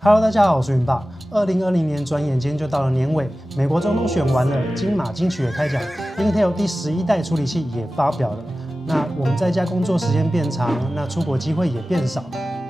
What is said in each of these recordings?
Hello，大家好，我是云爸。二零二零年转眼间就到了年尾，美国总统选完了，金马金曲也开奖，Intel 第十一代处理器也发表了。那我们在家工作时间变长，那出国机会也变少，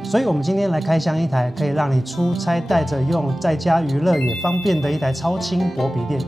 所以我们今天来开箱一台可以让你出差带着用，在家娱乐也方便的一台超轻薄笔电。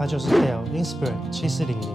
它就是 Dell Inspiron 七四零零，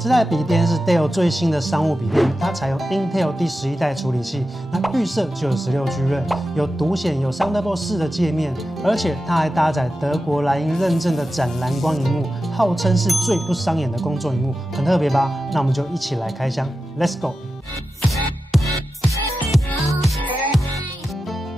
这台笔电是 Dell 最新的商务笔电，它采用 Intel 第十一代处理器，那预设就有十六 G 硬有独显有 Thunderbolt 四的界面，而且它还搭载德国莱茵认证的展蓝光荧幕，号称是最不伤眼的工作荧幕，很特别吧？那我们就一起来开箱，Let's go。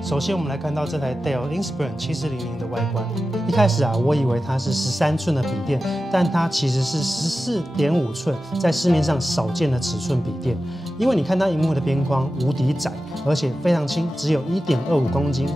首先，我们来看到这台 Dell Inspiron 七四零零的外观。一开始啊，我以为它是十三寸的笔电，但它其实是十四点五寸，在市面上少见的尺寸笔电。因为你看它荧幕的边框无敌窄，而且非常轻，只有一点二五公斤。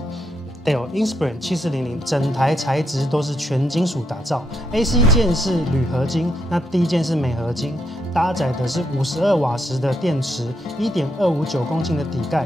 Dell Inspiron 七四零零整台材质都是全金属打造，AC 键是铝合金，那 D 键是镁合金，搭载的是五十二瓦时的电池，一点二五九公斤的底盖。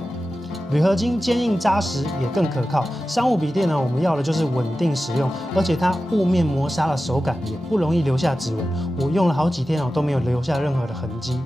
铝合金坚硬扎实，也更可靠。商务笔电呢，我们要的就是稳定使用，而且它雾面磨砂的手感也不容易留下指纹。我用了好几天哦，都没有留下任何的痕迹。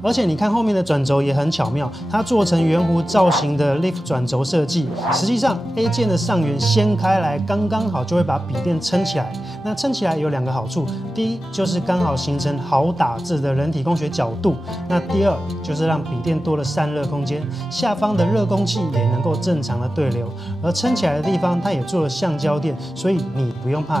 而且你看后面的转轴也很巧妙，它做成圆弧造型的 lift 转轴设计。实际上 A 键的上缘掀开来，刚刚好就会把笔电撑起来。那撑起来有两个好处，第一就是刚好形成好打字的人体工学角度。那第二就是让笔电多了散热空间，下方的热空气也能够正常的对流。而撑起来的地方，它也做了橡胶垫，所以你不用怕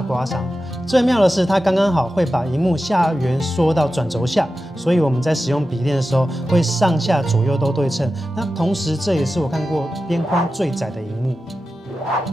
刮伤。最妙的是，它刚刚好会把荧幕下缘缩到转轴下，所以我们在使用笔。的时候会上下左右都对称，那同时这也是我看过边框最窄的荧幕。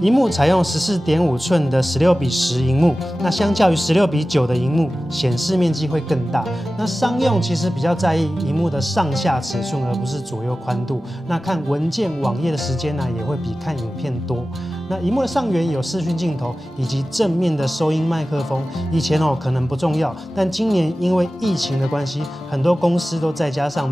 荧幕采用十四点五寸的十六比十荧幕，那相较于十六比九的荧幕，显示面积会更大。那商用其实比较在意荧幕的上下尺寸，而不是左右宽度。那看文件、网页的时间呢，也会比看影片多。那荧幕的上缘有视讯镜头以及正面的收音麦克风。以前哦可能不重要，但今年因为疫情的关系，很多公司都在家上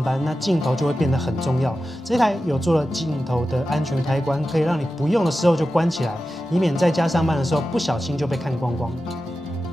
班，那镜头就会变得很重要。这台有做了镜头的安全开关，可以让你不用的时候就关起来，以免在家上班的时候不小心就被看光光。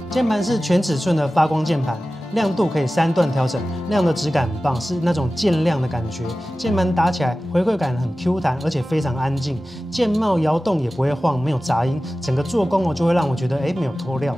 键盘是全尺寸的发光键盘。亮度可以三段调整，亮的质感很棒，是那种渐亮的感觉。键盘打起来回馈感很 Q 弹，而且非常安静，键帽摇动也不会晃，没有杂音。整个做工哦就会让我觉得哎没有脱料。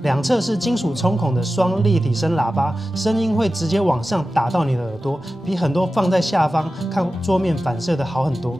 两侧是金属冲孔的双立体声喇叭，声音会直接往上打到你的耳朵，比很多放在下方看桌面反射的好很多。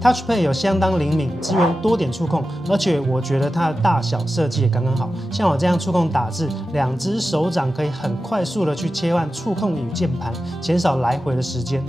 TouchPad 有相当灵敏，支援多点触控，而且我觉得它的大小设计也刚刚好。像我这样触控打字，两只手掌可以很快速的去切换触控与键盘，减少来回的时间。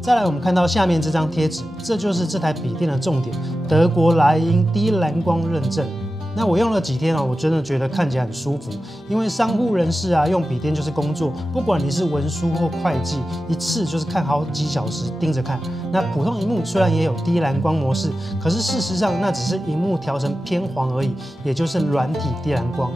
再来，我们看到下面这张贴纸，这就是这台笔电的重点——德国莱茵低蓝光认证。那我用了几天哦，我真的觉得看起来很舒服。因为商务人士啊，用笔电就是工作，不管你是文书或会计，一次就是看好几小时盯着看。那普通荧幕虽然也有低蓝光模式，可是事实上那只是荧幕调成偏黄而已，也就是软体低蓝光。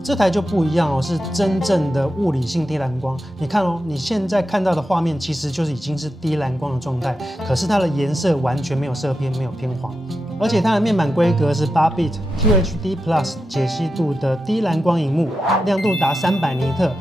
这台就不一样哦，是真正的物理性低蓝光。你看哦，你现在看到的画面其实就是已经是低蓝光的状态，可是它的颜色完全没有色偏，没有偏黄，而且它的面板规格是八 bit QHD Plus 解析度的低蓝光荧幕，亮度达三百尼特，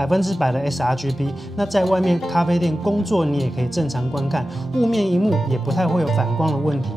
百分之百的 sRGB。那在外面咖啡店工作，你也可以正常观看，雾面荧幕也不太会有反光的问题。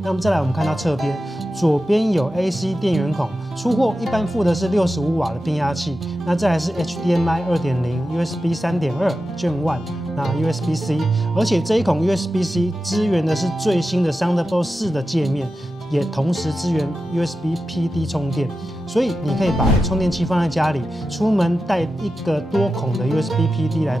那么再来，我们看到侧边，左边有 AC 电源孔，出货一般附的是六十五瓦的变压器。那再来是 HDMI 二点零、USB 三点二、卷 One，那 USB C，而且这一孔 USB C 支援的是最新的 Thunderbolt 四的界面，也同时支援 USB PD 充电，所以你可以把充电器放在家里，出门带一个多孔的 USB PD 来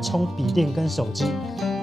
充笔电跟手机。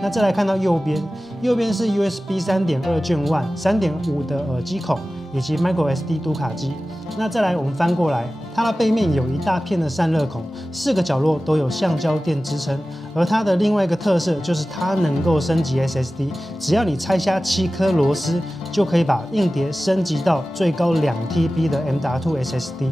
那再来看到右边，右边是 USB 三点二卷 One 三点五的耳机孔，以及 Micro SD 读卡机。那再来我们翻过来，它的背面有一大片的散热孔，四个角落都有橡胶垫支撑。而它的另外一个特色就是它能够升级 SSD，只要你拆下七颗螺丝，就可以把硬碟升级到最高两 TB 的 M.2 SSD。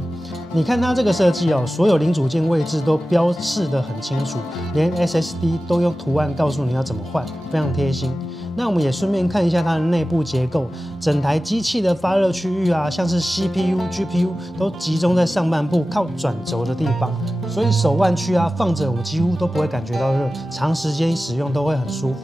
你看它这个设计哦，所有零组件位置都标示得很清楚，连 SSD 都用图案告诉你要怎么换，非常贴心。那我们也顺便看一下它的内部结构，整台机器的发热区域啊，像是 CPU、GPU 都集中在上半部靠转轴的地方，所以手腕区啊放着我几乎都不会感觉到热，长时间使用都会很舒服。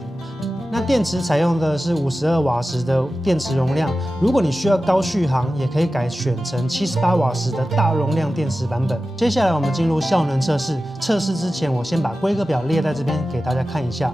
那电池采用的是五十二瓦时的电池容量，如果你需要高续航，也可以改选成七十八瓦时的大容量电池版本。接下来我们进入效能测试，测试之前我先把规格表列在这边给大家看一下。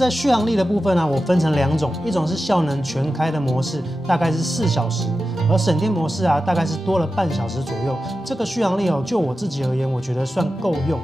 在续航力的部分呢，我分成两种，一种是效能全开的模式，大概是四小时，而省电模式啊，大概是多了半小时左右。这个续航力哦，就我自己而言，我觉得算够用。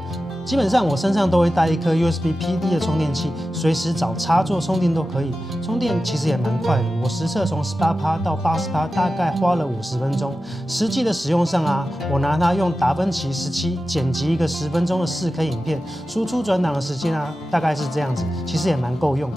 基本上我身上都会带一颗 USB PD 的充电器，随时找插座充电都可以。充电其实也蛮快的，我实测从十八趴到八十趴，大概花了五十分钟。实际的使用上啊，我拿它用达芬奇十七剪辑一个十分钟的四 K 影片，输出转档的时间啊，大概是这样子，其实也蛮够用。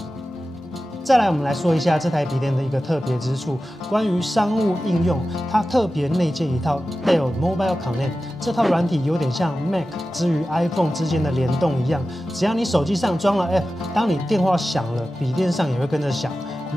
再来，我们来说一下这台笔电的一个特别之处。关于商务应用，它特别内建一套 Dell Mobile Connect，这套软体有点像 Mac 之于 iPhone 之间的联动一样。只要你手机上装了 App，当你电话响了，笔电上也会跟着响。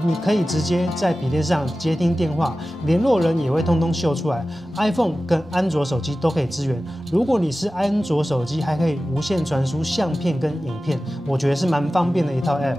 你可以直接在笔电上接听电话，联络人也会通通秀出来。iPhone 跟安卓手机都可以支援。如果你是安卓手机，还可以无线传输相片跟影片，我觉得是蛮方便的一套 App。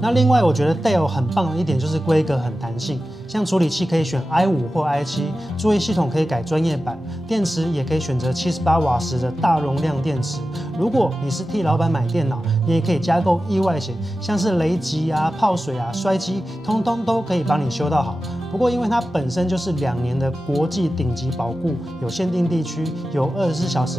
那另外，我觉得 Dell 很棒的一点就是规格很弹性，像处理器可以选 i5 或 i7，作业系统可以改专业版，电池也可以选择七十八瓦时的大容量电池。如果你是替老板买电脑，你也可以加购意外险，像是雷击啊、泡水啊、摔机，通通都可以帮你修到好。不过，因为它本身就是两年的国际顶级保护，有限定地区，有二十四小时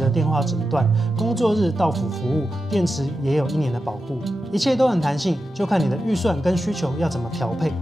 的电话诊断，工作日到府服务，电池也有一年的保护，一切都很弹性，就看你的预算跟需求要怎么调配。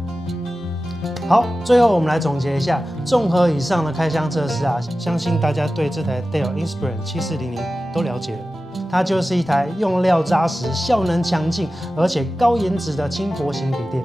好，最后我们来总结一下，综合以上的开箱测试啊，相信大家对这台 Dell Inspiron 七四零零都了解了，它就是一台用料扎实、效能强劲，而且高颜值的轻薄型笔电。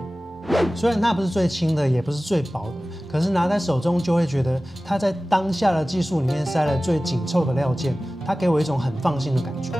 虽然它不是最轻的，也不是最薄的，可是拿在手中就会觉得它在当下的技术里面塞了最紧凑的料件，它给我一种很放心的感觉。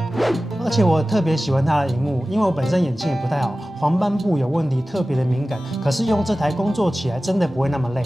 而且我特别喜欢它的荧幕，因为我本身眼睛也不太好，黄斑部有问题，特别的敏感。可是用这台工作起来真的不会那么累。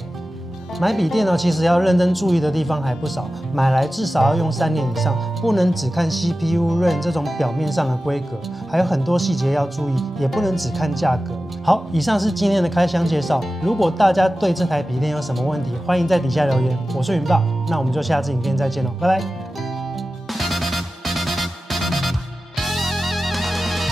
买笔电呢，其实要认真注意的地方还不少。买来至少要用三年以上，不能只看 CPU、RAM 这种表面上的规格，还有很多细节要注意，也不能只看价格。好，以上是今天的开箱介绍。如果大家对这台笔电有什么问题，欢迎在底下留言。我是云爸，那我们就下次影片再见喽，拜拜。